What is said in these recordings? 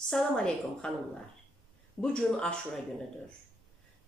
Salam aleykum xanımlar. Bu gün Aşura günüdür.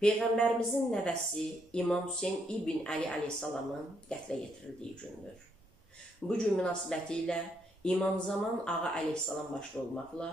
Peyğəmbərimizin nəvəsi İmam Hüseyn ibn Əli əleyhissalamın qətlə yetirildiyi gündür. Bu gün münasibətilə İmam Zaman Ağa əleyhissalam başda olmaqla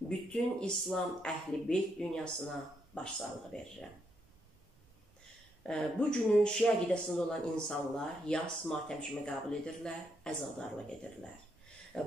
bütün İslam əhli beyt dünyasına başsağlığı verirəm. Bu günü Şiə qidəsində olan insanlar yas matəm kimi qəbul edirlər, əzadarlıq edirlər.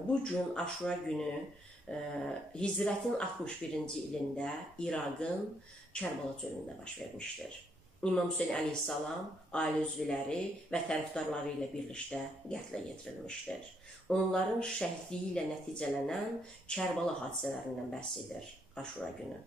Bu gün Aşura günü Hicrətin 61-ci ilində İraqın Kərbala çölündə baş vermişdir. İmam Hüseyn əleyhissalam ailə üzvləri və tərəfdarları ilə birlikdə qətlə yetirilmişdir. Onların şəhidliyi ilə nəticələnən Kərbala hadisələrindən bəhs edir Aşura günü.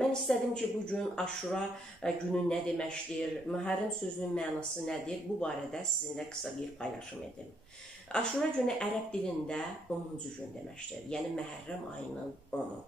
Mən istədim ki, bu gün Aşura günü nə deməkdir, Mühərrəm sözünün mənası nədir, bu barədə sizinlə qısa bir paylaşım edim. Aşura günü ərəb dilində 10-cu gün deməkdir. Yəni Məhərrəm ayının 10-u.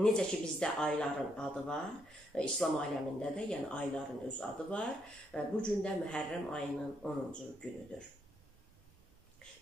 Necə ki bizdə ayların adı var, e, İslam aləmində də, yəni ayların öz adı var. E, bu gün də Məhərrəm ayının 10-cu günüdür.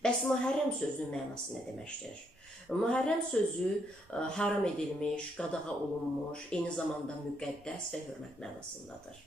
Bəs Məhərrəm sözünün mənası nə deməkdir? Mühərrəm sözü e, haram edilmiş, qadağa olunmuş, eyni zamanda müqəddəs və hörmət mənasındadır.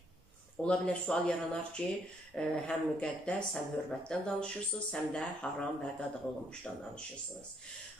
Ola bilər sual yaranar ki, e, həm müqəddəs, həm hörmətdən danışırsınız, həm də haram və qadağan olunmuşdan danışırsınız.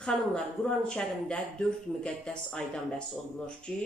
Xanımlar, Quran-Kərimdə 4 müqəddəs aydan bəhs olunur ki,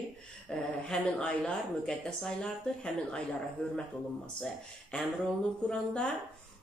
e, həmin aylar müqəddəs aylardır, həmin aylara hörmət olunması əmr olunur Quranda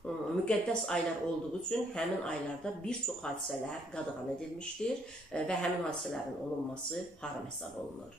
müqəddəs aylar olduğu üçün həmin aylarda bir çox hadisələr qadağan edilmişdir e, və həmin hadisələrin olunması haram hesab olunur.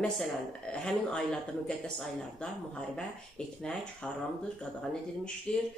Məsələn, həmin aylarda, müqəddəs aylarda müharibə etmək haramdır, qadağan edilmişdir,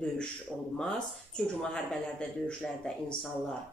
döyüş olmaz. Çünki müharibələrdə, döyüşlərdə insanlar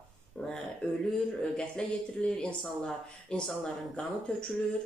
ölür, qətlə yetirilir, insanlar, insanların qanı tökülür.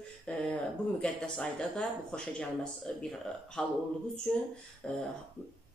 Bu müqəddəs ayda da bu xoşa gəlməz bir hal olduğu üçün,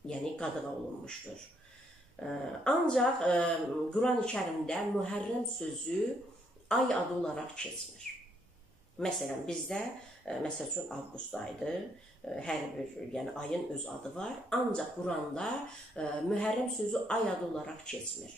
yəni qadağan olunmuşdur. Ancaq Quran-Kərimdə Mühərrəm sözü ay adı olaraq keçmir. Məsələn, bizdə e, məsəl üçün avqust ayıdır. E, hər bir, yəni ayın öz adı var. Ancaq Quranda e, Mühərrəm sözü ay adı olaraq keçmir.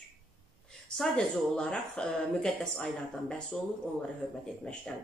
Sadəcə olaraq müqəddəs aylardan bəhs olunur, onlara hörmət etməkdən,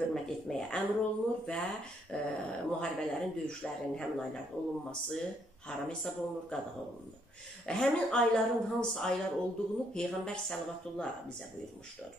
hörmət etməyə əmr olunur və müharibələrin, döyüşlərin həmin aylarda olunması haram hesab olunur, qadağan olunur. Həmin ayların hansı aylar olduğunu Peyğəmbər səlvatullah bizə buyurmuşdur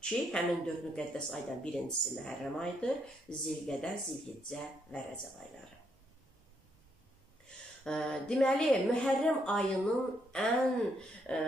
ki, həmin dörd müqəddəs aydan birincisi Məhərrəm ayıdır, Zilqədə, Zilhiccə və Rəcəb ayları. Deməli, Məhərrəm ayının ən ə,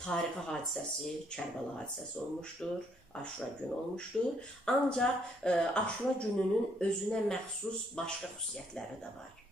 tarixi hadisəsi Kərbəla hadisəsi olmuşdur. Aşura günü olmuşdur. Ancaq ə, Aşura gününün özünə məxsus başqa xüsusiyyətləri də var.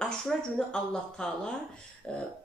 Aşura günü Allah Taala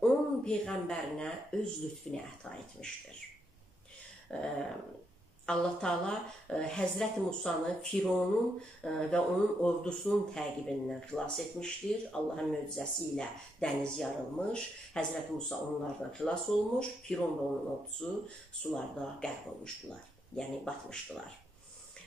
10 peyğəmbərinə öz lütfünü əta etmişdir. Allah Taala Həzrət Musanı Fironun və onun ordusunun təqibindən xilas etmişdir. Allahın möcüzəsi ilə dəniz yarılmış, Həzrət Musa onlardan xilas olmuş, Firon və onun ordusu sularda qərq olmuşdular, yəni batmışdılar.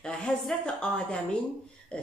Həzrət Adəmin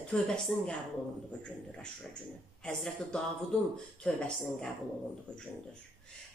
tövbəsinin qəbul olunduğu gündür Əşura günü. Həzrət Davudun tövbəsinin qəbul olunduğu gündür.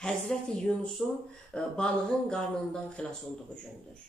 Həzrəti Yunusun e, balığın qarnından xilas olduğu gündür.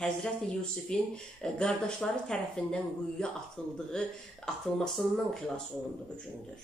Həzrəti Yusifin e, qardaşları tərəfindən quyuya atıldığı, atılmasından xilas olunduğu gündür.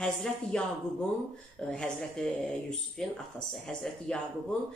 Həzrəti Yaqubun, e, Həzrəti Yusifin atası, Həzrəti Yaqubun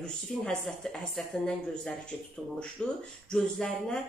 Yusifin həzrət, həsrətindən gözləri ki tutulmuşdu. Gözlərinə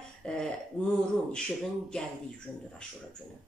nurun, işığın gəldiyi gündür Aşura günü.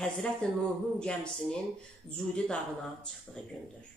Həzrəti Nuhun gəmisinin Cudi dağına çıxdığı gündür.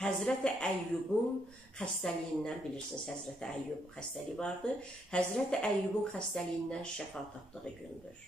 Həzrəti Əyyubun xəstəliyindən bilirsiniz, Həzrəti Əyyub xəstəliyi vardı. Həzrəti Əyyubun xəstəliyindən şəfa tapdığı gündür.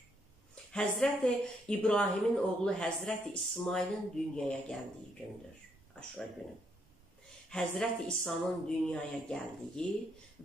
Həzrəti İbrahimin oğlu Həzrəti İsmailin dünyaya gəldiyi gündür. Aşura günü. Həzrəti İsa'nın dünyaya gəldiyi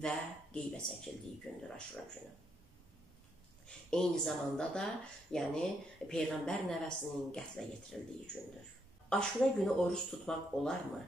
və qeybə çəkildiyi gündür Aşura günü. Eyni zamanda da, yəni peyğəmbər nəvəsinin qətlə yetirildiyi gündür. Aşura günü oruç tutmaq olarmı?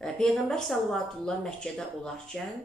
Peyğəmbər sallallahu Məkkədə olarkən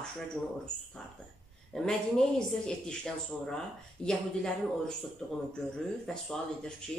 Aşura günü oruç tutardı. Mədinəyə hicrət etdikdən sonra yəhudilərin oruç tutduğunu görür və sual edir ki,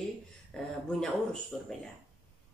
bu nə oruçdur belə?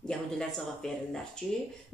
Yəhudilər cavab verirlər ki,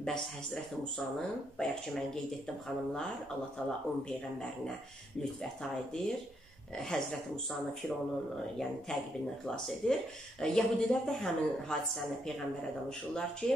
bəs Həzrəti Musanın, bayaq ki mən qeyd etdim xanımlar, Allah Taala 10 peyğəmbərinə lütf əta edir. Həzrəti Musanı Fironun, yəni təqibindən xilas edir. Yəhudilər də həmin hadisəni peyğəmbərə danışırlar ki,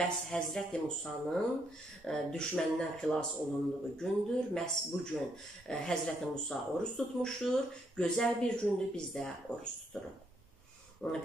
bəs Həzrəti Musanın düşməndən xilas olunduğu gündür. Məhz bu gün Həzrəti Musa oruç tutmuşdur. Gözəl bir gündür, biz də oruç tuturuq.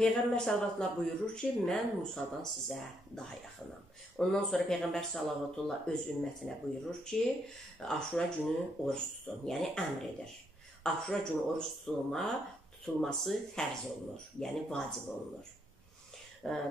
Peyğəmbər sallallahu buyurur ki, mən Musadan sizə daha yaxınam. Ondan sonra Peyğəmbər sallallahu öz ümmətinə buyurur ki, Aşura günü oruç tutun, yəni əmr edir. Aşura günü oruç tutulma, tutulması fərz olunur, yəni vacib olunur.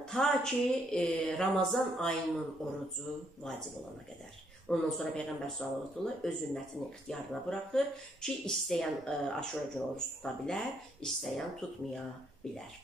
Ta ki e, Ramazan ayının orucu vacib olana qədər. Ondan sonra Peyğəmbər sallallahu öz ümmətini ixtiyarına buraxır ki, istəyən Aşura günü oruç tuta bilər, istəyən tutmaya bilər.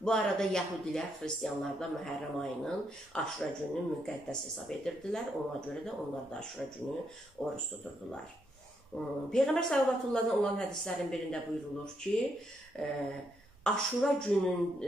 Bu arada Yahudilər xristianlar da Məhərrəm ayının Aşura gününü müqəddəs hesab edirdilər. Ona görə də onlar da Aşura günü oruç tuturdular. Peyğəmbər sallallahu olan hədislərin birində buyurulur ki, Aşura günün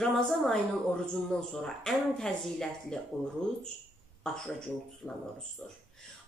Ramazan ayının orucundan sonra ən fəzilətli oruc Aşura günü tutulan orucdur.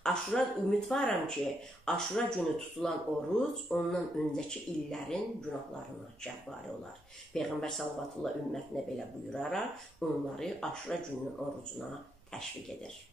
Aşura ümidvaram ki, Aşura günü tutulan oruc ondan öncəki illərin günahlarına kəffarə olar. Peyğəmbər sallallahu ümmətinə belə buyuraraq onları Aşura gününün orucuna təşviq edir.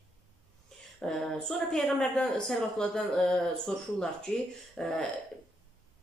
Sonra Peyğəmbərdən səlvatlardan soruşurlar ki,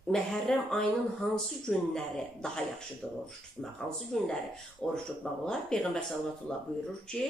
Məhərrəm ayının hansı günləri daha yaxşıdır oruç tutmaq, hansı günləri oruç tutmaq olar? Peyğəmbər sallallahu buyurur ki,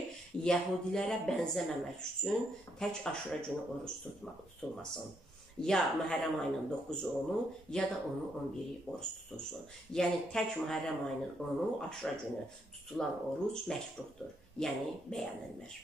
Yəhudilərə bənzəməmək üçün tək Aşura günü oruç tutmaq tutulmasın. Ya Məhərrəm ayının 9-u onu, ya da onu 11-i oruç tutulsun. Yəni tək Məhərrəm ayının 10-u Aşura günü tutulan oruç məkruhdur. Yəni bəyənilmir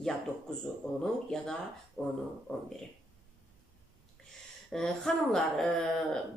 ya 9-u 10-u ya da 10-u 11-i. Xanımlar, e,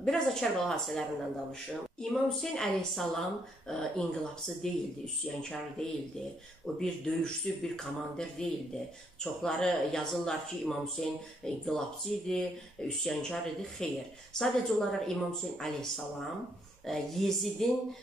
biraz da Kərbəla hadisələrindən danışım. İmam Hüseyn əleyhissalam e, inqilabçı deyildi, üsyankar deyildi. O bir döyüşçü, bir komandir deyildi. Çoxları yazırlar ki, İmam Hüseyn inqilabçı idi, üsyankar idi. Xeyr. Sadəcə olaraq İmam Hüseyn əleyhissalam Yezidin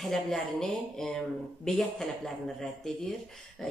tələblərini, beyət tələblərini rədd edir.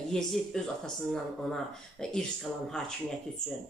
Yezid öz atasından ona irs qalan hakimiyyət üçün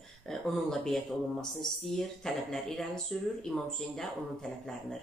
onunla beyət olunmasını istəyir, tələblər irəli sürür. İmam Hüseyn də onun tələblərini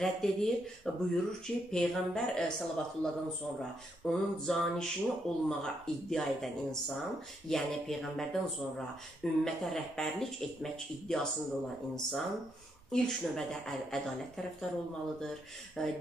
rədd edir. Buyurur ki, Peyğəmbər sallavatullahdan sonra onun canişini olmağa iddia edən insan, yəni Peyğəmbərdən sonra ümmətə rəhbərlik etmək iddiasında olan insan, ilk növbədə ədalət tərəfdarı olmalıdır,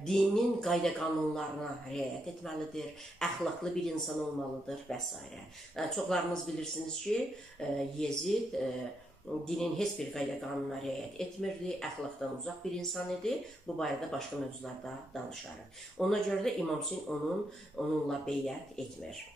dinin qayda qanunlarına riayət etməlidir, əxlaqlı bir insan olmalıdır və s. Çoxlarınız bilirsiniz ki, Yezid dinin heç bir qayda qanununa riayət etmirdi, əxlaqdan uzaq bir insan idi. Bu barədə başqa mövzularda danışarıq. Ona görə də İmam Hüseyn onun onunla beyət etmir.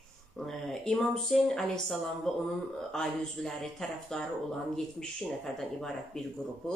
İmam Hüseyn əleyhissalam və onun ailə üzvləri, tərəfdarı olan 72 nəfərdən ibarət bir qrupu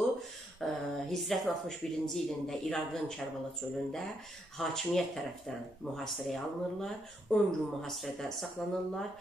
Hicrətin 61-ci ilində İraqın Kərbala çölündə hakimiyyət tərəfdən mühasirəyə alınırlar. 10 gün mühasirədə saxlanırlar.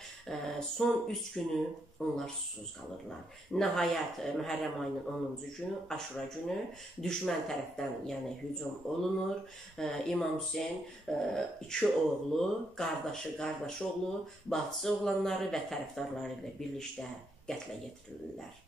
Son 3 günü onlar susuz qalırlar. Nəhayət e, Məhərrəm ayının 10-cu günü, Aşura günü düşmən tərəfdən, yəni hücum olunur. E, İmam Hüseyn e, iki oğlu, qardaşı, qardaş oğlu, bacısı oğlanları və tərəfdarları ilə birlikdə qətlə yetirilirlər.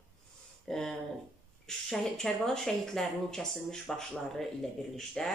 Şəhid, Kərbəla şəhidlərinin kəsilmiş başları ilə birlikdə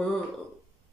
onun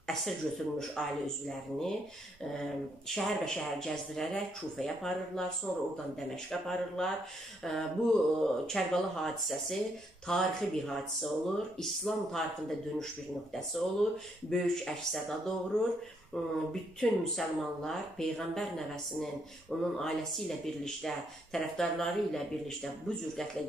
əsir götürülmüş ailə üzvlərini ə, e, şəhər və şəhər gəzdirərək Kufəyə aparırlar, sonra oradan Dəməşqə aparırlar. Ə, e, bu ə, Kərbəla hadisəsi tarixi bir hadisə olur. İslam tarixində dönüş bir nöqtəsi olur. Böyük əks-səda doğurur e, bütün müsəlmanlar peyğəmbər nəvəsinin, onun ailəsi ilə birlikdə, tərəfdarları ilə birlikdə bu cür qətlə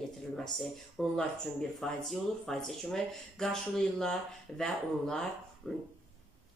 yetirilməsi onlar üçün bir faciə olur, faciə kimi qarşılayırlar və onlar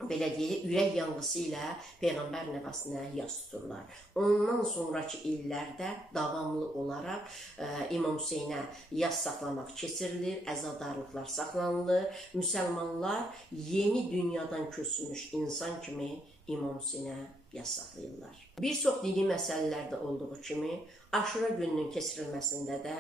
belə deyək, ürək yanğısı ilə Peyğəmbər nəvəsinə yas tuturlar. Ondan sonraki illərdə davamlı olaraq ə, e, İmam Hüseynə yas saxlamaq keçirilir, əzadarlıqlar saxlanılır. Müsəlmanlar yeni dünyadan köçmüş insan kimi İmam Hüseynə yas saxlayırlar. Bir çox dini məsələlərdə olduğu kimi Aşura gününün keçirilməsində də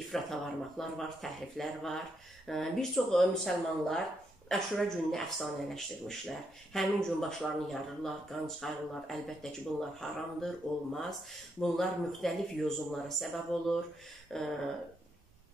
ifrata varmaqlar var, təhriflər var. E, bir çox müsəlmanlar Əşura gününü əfsanələşdirmişlər. Həmin gün başlarını yarırlar, qan çıxarırlar. Əlbəttə ki, bunlar haramdır, olmaz. Bunlar müxtəlif yozumlara səbəb olur.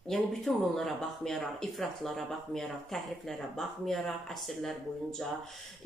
Yəni bütün bunlara baxmayaraq, ifratlara baxmayaraq, təhriflərə baxmayaraq, əsrlər boyunca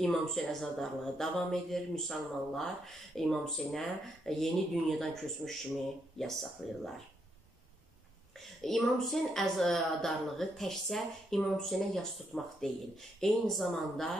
İmam Hüseyn əzadarlığı davam edir. Müsəlmanlar İmam Hüseynə yeni dünyadan köçmüş kimi yas saxlayırlar. İmam Hüseyn əzadarlığı təkcə İmam Hüseynə yas tutmaq deyil. Eyni zamanda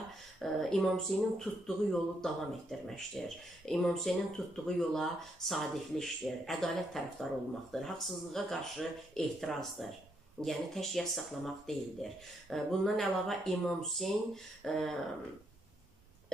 e, İmam Hüseynin tutduğu yolu davam etdirməkdir. İmam Hüseynin tutduğu yola sadiqlikdir, ədalət tərəfdarı olmaqdır, haqsızlığa qarşı etirazdır. Yəni tək yas saxlamaq deyildir. E, bundan əlavə İmam Hüseyn e,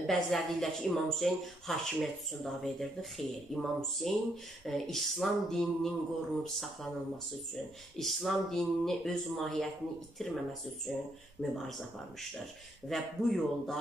Bəziləri deyirlər ki, İmam Hüseyn hakimiyyət üçün dava edirdi. Xeyr, İmam Hüseyn e, İslam dininin qorunub saxlanılması üçün, İslam dinini öz mahiyyətini itirməməsi üçün mübarizə aparmışdır və bu yolda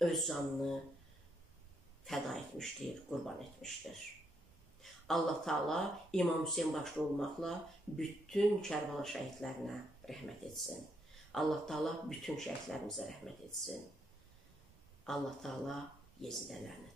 öz canını fəda etmişdir, qurban etmişdir. Allah Taala İmam Hüseyn başda olmaqla bütün Kərbala şəhidlərinə rəhmət etsin. Allah Taala bütün şəhidlərimizə rəhmət etsin. Allah Taala Yezidə lənət